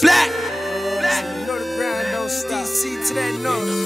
Black.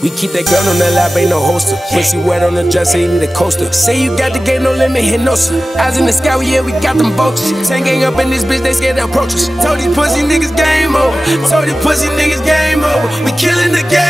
We keep that gun on the lap, ain't no holster. Pussy wet on the dress, ain't need a coaster. Say you got the game, no limit, hit no sir. Eyes in the sky, yeah, we got them vultures. Ten gang up in this bitch, they scared to approach us. Told these pussy niggas game over. Told these pussy niggas game over. We killing the game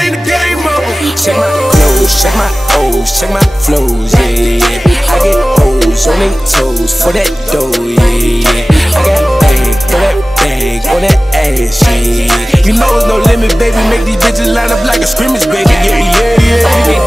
check my O's, check my flows, yeah, yeah. I get O's on their toes for that dough, yeah, yeah. I got bag for that bag on that ass, yeah. You know it's no limit, baby. Make these bitches line up like a scrimmage, baby. Yeah, yeah, yeah.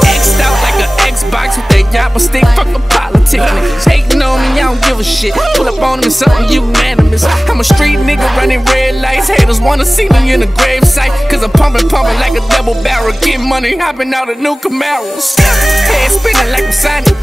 Yapper stick. Fuck a politics. Niggas hating on me, I don't give a shit. Pull up on them, something unanimous. I'm a street nigga running red lights. Haters wanna see me in the gravesite. Cause I'm pumping, pumping like a double barrel. Get money, hopping out of new Camaros. Head spinning like I'm Sonic.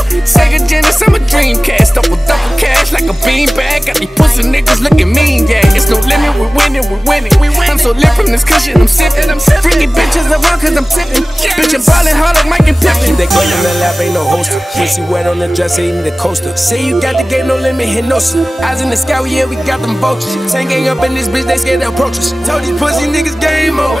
Sega Genesis, I'm a Dreamcast. Double double cash like a beanbag. Got these pussy niggas looking mean, yeah. It's no limit, we're winning, we're winning. I'm so lit from this cushion, I'm sipping. I'm Freaky bitches around cause I'm tipping. Bitch, I'm ballin' hard like Mike and Pippen. That gun on the lap ain't no holster. Pussy wet on the dress, ain't need a coaster. Say you got the game, no limit, hit no sir. Eyes in the sky, yeah, we got them vultures. Ten gang up in this bitch, they scared to approach us. Told these pussy niggas game over.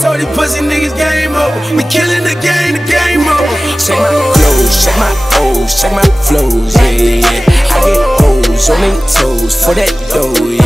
Told these pussy niggas game over. We killing the game, the game over. Check my clothes, check my O's, check my flows, yeah, yeah. I get O's on their toes for that dough, yeah.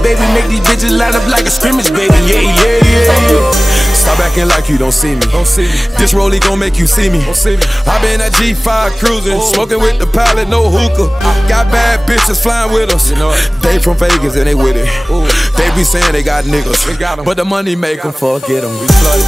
Baby. Make these bitches line up like a scrimmage, baby. Yeah, yeah, yeah, yeah. Stop acting like you don't see me. Don't see me. This rollie gon' make you see me. Don't see me. I been at G5 cruising, smoking with the pilot, no hookah. Got bad bitches flying with us. You know. They from Vegas and they with it. Ooh. They be saying they got niggas. They got. But the money make them forget them.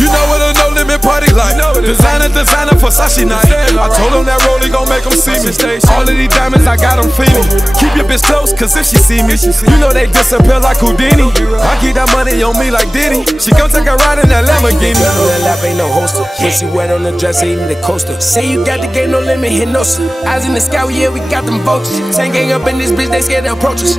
You know what a no limit party like? know it is. Designer, designer, Versace night. I told them that rollie gon' make them see me. All of these diamonds, I got them feeling. Keep your bitch close, cause if she see me, you know they disappear like Houdini. I keep that money on me like Diddy. She gon' take a ride in that Lamborghini. Gun on the lap ain't no holster. Pussy wet on the dress, ain't a coaster. Say you got the game, no limit, hit no sir. Eyes in the sky, yeah, we got them vultures. Ten gang up in this bitch, they scared to approach us.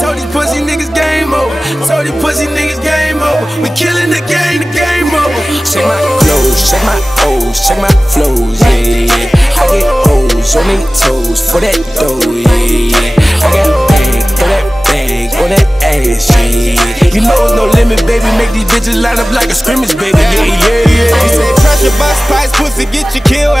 Told these pussy niggas game over. Told these pussy niggas game over. We killing the game, the game over. Check my oh. clothes, check my O's, check my flows, yeah, yeah. I get O's on their toes for that dough, yeah, yeah. I got bag for that bag on that ass, yeah. You know it's no limit, baby. Make these bitches line up like a scrimmage, baby. Yeah, yeah, yeah. They say pressure bust pipes, pussy get you killed,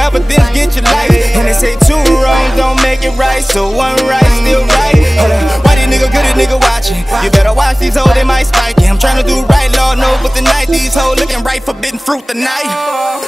evidence get you life. And they say two wrong don't make it right, so one right still right. Hold on, nigga good, nigga watching? You better watch these hoes, they might spike you. I'm trying to do right, Lord knows, but tonight these hoes looking right, for forbidden fruit tonight.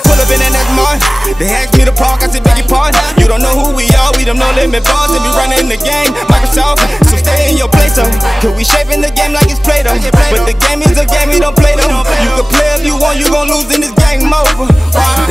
Pull up in the next month, they asked me to park, I said biggie pardon. You don't know who we are, we them no limit bars, and we running the game, Microsoft. So stay in your place, though, cause we shaping the game like it's Play-Doh. But the game is a game, we don't play though. You can play if you want, you gon' lose in this game?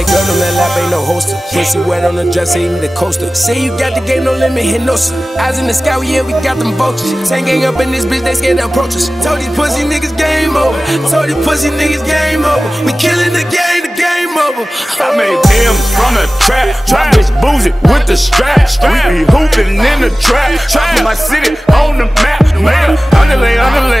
That gun on that lap ain't no holster. Pussy wet on the dress, ain't a coaster. Say you got the game, no limit, hit no sir. Eyes in the sky, yeah, we got them vultures. Ten gang up in this bitch, they scared to approach us. Told these pussy niggas game over. Told these pussy niggas game over. We killing the game, the game over. I made M's from the trap. Drop this boozy with the strap. We be hooping in the trap. Chopping my city on the map. Man, underlay, underlay.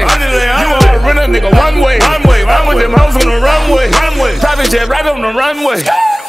The runway.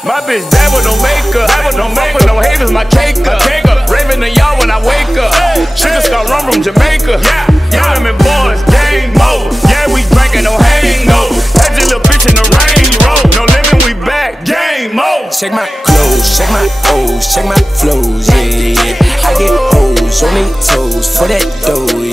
My bitch bad with no makeup. Bad with no makeup. no haters, my cake up. Cake up. Raving to y'all when I wake up. Sugar got rum from Jamaica. Yeah. Y'all them boys, game over. Yeah, we drinking no hangover. That's your little bitch in the Range Rover. No limit, we back. Game over. Check my clothes, check my O's, check my flows, yeah, yeah. I get O's on their toes for that dough, yeah, yeah.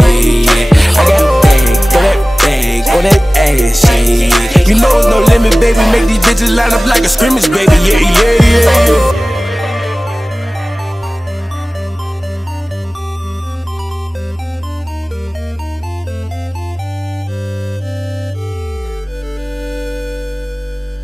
Yeah. You know it's no limit, baby. Make these bitches line up like a scrimmage, baby. Yeah, yeah, yeah, yeah.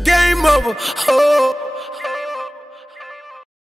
Game over. Oh.